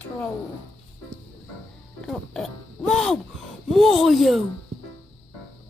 throw. Mom! Mario!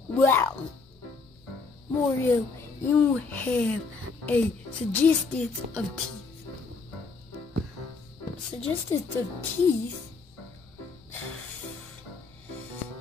Wow. Mario, you have a suggestions of teeth. Suggestions of teeth?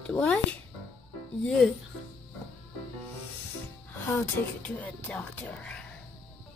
Do I? Yeah. I'll take you to a doctor.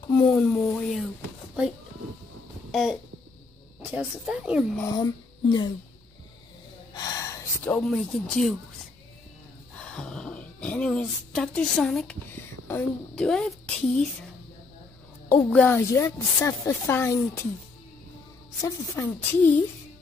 Come on, Mario. Wait. Uh, Tails, is that your mom? No. Stop making jokes. Anyways, Dr. Sonic, um, do I have teeth? Oh god, you have the satisfying teeth. Satisfying teeth?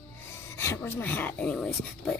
Where's my hat anyways? But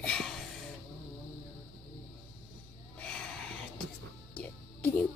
can you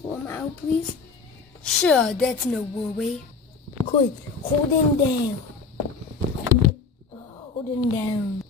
pull them out please? Sure, that's no worry. Good, hold him down. Hold him down.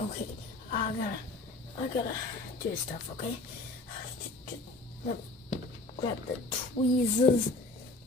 Okay, I gotta, I gotta do stuff, okay? Just, just grab the tweezers,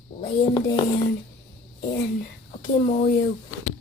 lay him down, and, okay, Mario,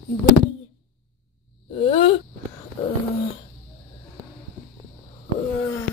you ready? Uh, uh, uh.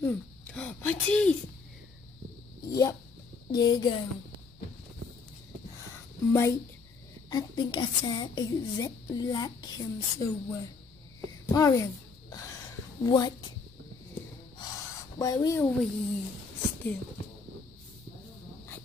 Hmm. My teeth! Yep, there you go. Mate, I think I sound exactly like him, so, uh, Mario, what? Why are we over here still?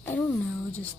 I, I don't know, just...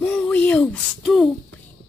Mario, it!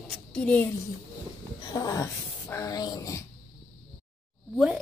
let's get out of here. Ah, fine.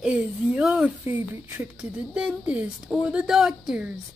Is your favorite trip to the dentist or the doctor's?